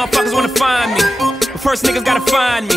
motherfuckers wanna find me. But first niggas gotta find me.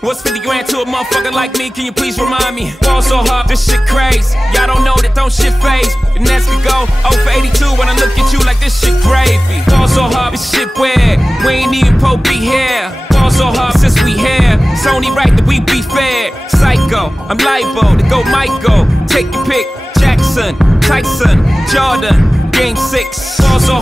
What's 50 grand to a motherfucker like me? Can you please remind me? Ball so hard, this shit crazy. Y'all don't know that don't shit phase. And as we go, 0 for 82 when I look at you like this shit gravy. Ball so hard, this shit weird. We ain't even Pope be here. Ball so hard since we here. It's only right that we be fair. Psycho, I'm libo to go Michael. Take your pick. Jackson, Tyson, Jordan, Game 6. Ball so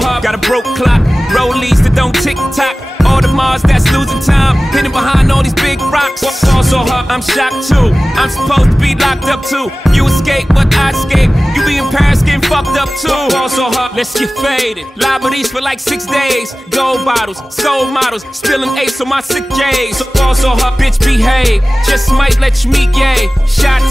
hard, got a broke clock. Rollies that don't tick tock. All the Mars that's losing time. Hidden behind all these big rocks. Ball so hard, I'm shocked too. I'm supposed to be locked up too. You escape, but I escape. You be in Paris getting fucked up too. Ball so hard, let's get faded. Liberties for like six days. Gold bottles, soul models. Spilling ace on my sick days. So ball hard, bitch, behave. Just might let you meet gay. Shot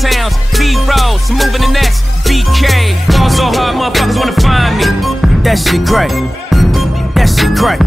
towns, B rolls, moving the next. That shit crack. That shit crack.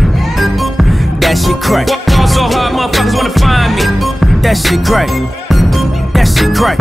That shit crack. Ball so hard, motherfuckers wanna find me. That shit crack. That shit crack.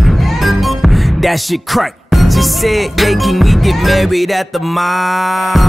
That shit crack. She said, Yeah, can we get married at the mall?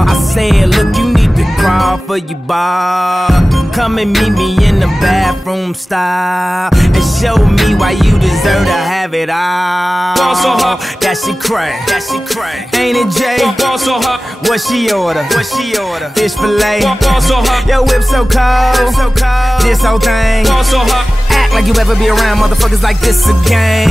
I said, Look, you need to crawl for your bar. Come and meet me in the bathroom style and show me why you deserve to have it all. Ball so hard. That she crack. That shit crack. Ain't it Jay? Ball so hard, What she order? What she order? Fish fillet. ball so hard, Yo, whip so cold. so cold. This whole thing. ball so hard. Act like you ever be around motherfuckers like this again.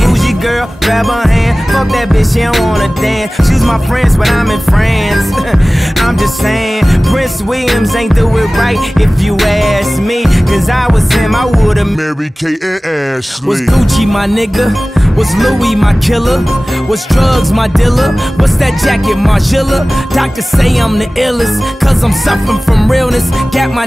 Who's your girl? Grab her hand. Fuck that bitch, she don't wanna dance. She's my friends, but I'm in France. I'm just saying, Prince Williams ain't do it right if you ask me. Cause I was him, I would've Mary Kate and Ashley. was Gucci my nigga? Was Louis my killer? Was drugs my dealer? What's that jacket, Margilla? Doctors say I'm the illest, cause I'm suffering from realness. Got my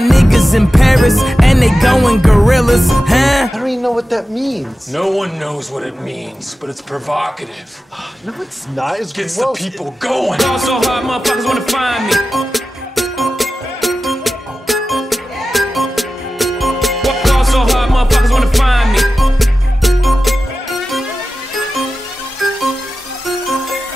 niggas in Paris, and they going gorillas, huh? I don't even know what that means. No one knows what it means, but it's provocative. No, it's not. It's Gets gross. the people going.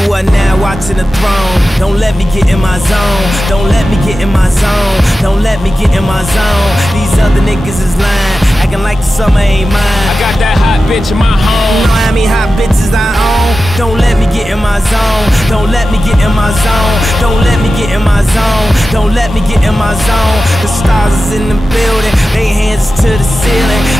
You are now watching the throne. Don't let me get in my zone. Don't let me get in my zone. Don't let me get in my zone. These other niggas is lying, acting like the summer ain't mine. I got that hot bitch in my home. You know how many hot bitches I own? Don't let me get in my zone. Don't let me get in my zone. Don't let me get in my zone. Don't let me get in my zone. The stars is in the building. They hands to the ceiling.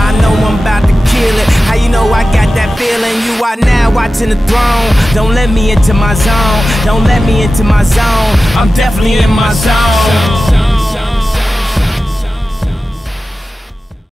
I know I'm about to feeling? You are now watching the throne. Don't let me into my zone. Don't let me into my zone. I'm definitely in my zone.